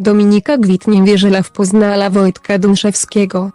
Dominika Gwit nie wierzyła w poznala Wojtka Dunszewskiego.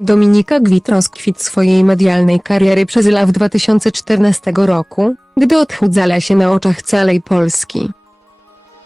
Dominika Gwit rozkwit swojej medialnej kariery przeżyła w 2014 roku, gdy odchudzała się na oczach całej Polski.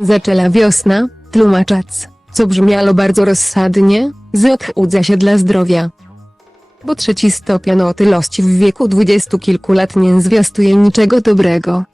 Zaczęła wiosna, tłumacząc, co brzmiało bardzo rozsadnie, że odchudza się dla zdrowia. Bo trzeci stopień otyłości w wieku dwudziestu kilku lat nie zwiastuje niczego dobrego.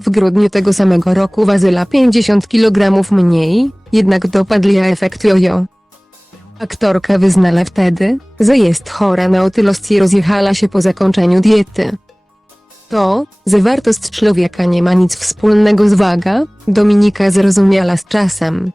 W grudniu tego samego roku ważyła 50 kg mniej, jednak dopadł jej efekt jojo. Aktorka wyznała wtedy, że jest chora na otyłość i rozjechała się po zakończeniu diety. To, że wartość człowieka nie ma nic wspólnego z waga, Dominika zrozumiała z czasem.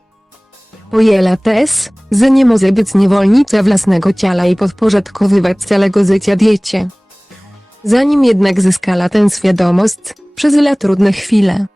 Pojęła też, że nie może być niewolnicą własnego ciała i podporządkowywać całego życia diecie. Zanim jednak zyskała tę świadomość, przeżyła trudne chwile.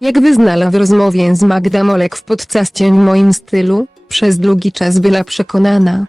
Jak wyznała w rozmowie z Magda Molek w podcaście moim stylu, przez długi czas była przekonana,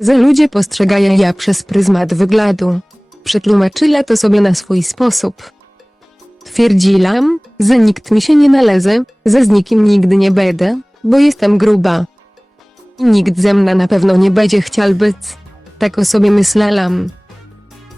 że ludzie postrzegają ja przez pryzmat wyglądu. Przetłumaczyła to sobie na swój sposób. Twierdziłam, że nikt mi się nie należy, że z nikim nigdy nie będę, bo jestem gruba. I nikt ze mną na pewno nie będzie chciał być. Tak o sobie myślałam.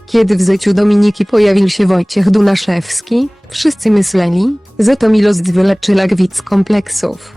Kiedy w życiu Dominiki pojawił się Wojciech Dunaszewski, wszyscy myśleli, że to miłość wyleczyła gwit z kompleksów.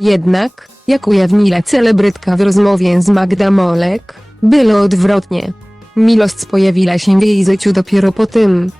Jednak, jak ujawniła celebrytka w rozmowie z Magda Molek, było odwrotnie. Miłość pojawiła się w jej życiu dopiero po tym,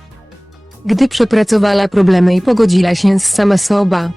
gdy przepracowała problemy i pogodziła się z sama soba.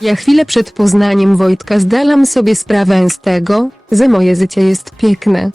Ja chwilę przed poznaniem Wojtka zdałam sobie sprawę z tego, że moje życie jest piękne.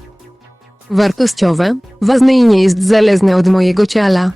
Wartościowe, ważne i nie jest zależne od mojego ciała.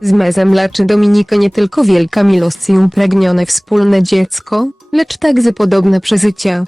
Z mezem laczy Dominika nie tylko wielka miłość i upragnione wspólne dziecko, lecz także podobne przeżycia.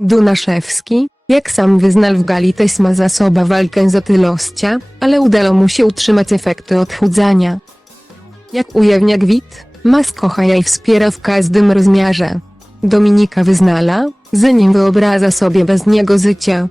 Dunaszewski, jak sam wyznał w gali też ma za sobą walkę z otyłością, ale udało mu się utrzymać efekty odchudzania. Jak ujawnia Gwit, Mas kocha i wspiera w każdym rozmiarze. Dominika wyznala, że nie wyobraża sobie bez niego życia.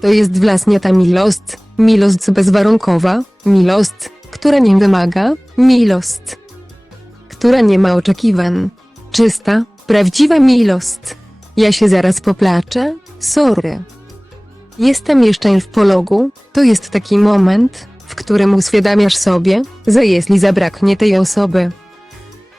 To jest właśnie ta miłość, miłość bezwarunkowa, miłość, która nie wymaga, miłość, która nie ma oczekiwań. Czysta, prawdziwa miłość. Ja się zaraz poplaczę, sorry. Jestem jeszcze w pologu, to jest taki moment, w którym uświadamiasz sobie, że jeśli zabraknie tej osoby,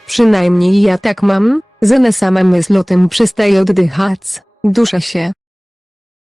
przynajmniej ja tak mam, że na sama myśl o tym przestaje oddychać, duszę się.